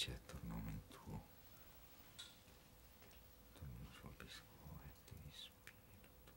certo nome tuo. Dominus vobisco et spiritu.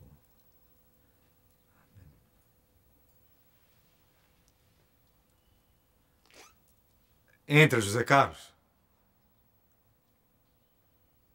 Amém. Entra, José Carlos.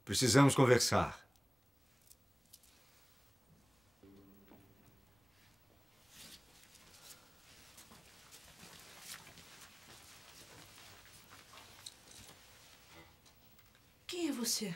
Precisamos conversar. Você?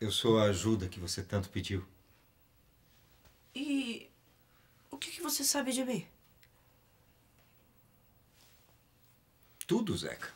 Eu sou a ajuda que você tanto pediu. E o que, que você sabe de mim? Tudo, Zeca.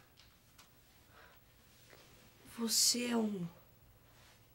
Você é um.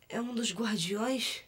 É um dos guardiões?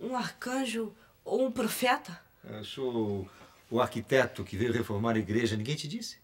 Um arcanjo ou um profeta? Eu sou o arquiteto que veio reformar a igreja. Ninguém te disse?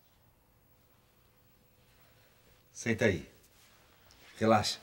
Senta aí. Relaxa.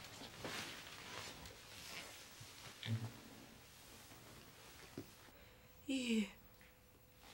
E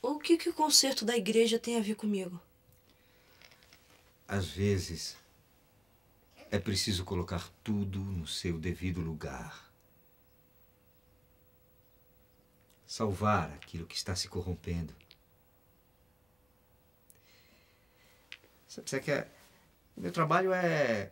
o que, que o concerto da igreja tem a ver comigo? Às vezes, é preciso colocar tudo no seu devido lugar. Salvar aquilo que está se corrompendo. Sabe, você quer. O meu trabalho é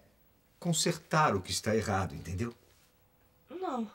consertar o que está errado, entendeu? Não.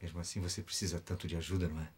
Mesmo assim, você precisa tanto de ajuda, não é?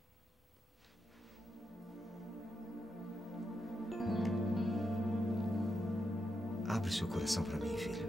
Abre seu coração para mim, filha.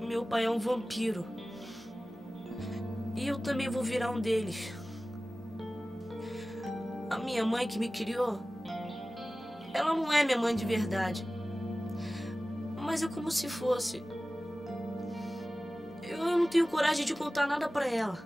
Meu pai é um vampiro. E eu também vou virar um deles. A minha mãe que me criou, ela não é minha mãe de verdade. Mas é como se fosse. Eu não tenho coragem de contar nada para ela.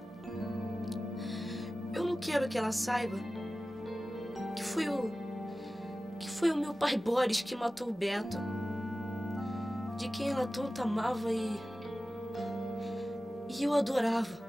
Eu não quero que ela saiba que foi o que foi o meu pai Boris que matou o Beto. De quem ela tanto amava e e eu adorava.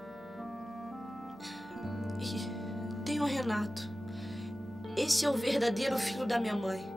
E tem o Renato. Esse é o verdadeiro filho da minha mãe.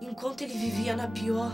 Enquanto ele vivia na pior,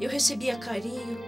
eu recebia carinho,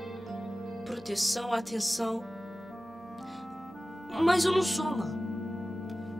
proteção, atenção. Mas eu não sou mal.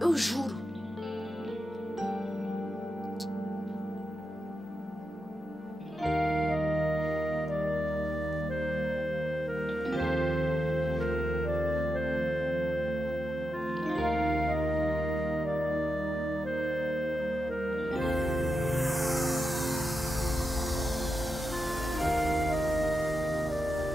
Eu juro.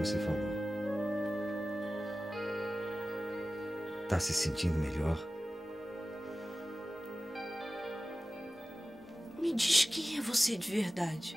Você falou. Tá se sentindo melhor? Me diz quem é você de verdade.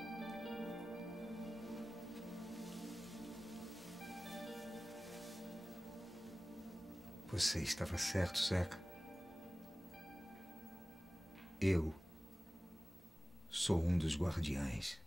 Você estava certo, Zeca. Eu sou um dos guardiães.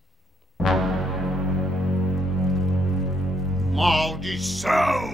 Maldição!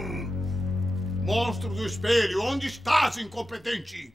Monstro do espelho, onde estás, incompetente?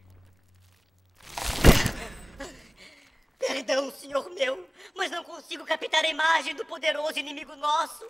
Perdão, senhor meu, mas não consigo captar a imagem do poderoso inimigo nosso.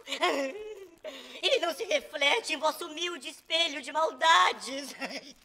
Ele não se reflete em vosso humilde espelho de maldades.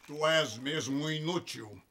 Tu és mesmo inútil.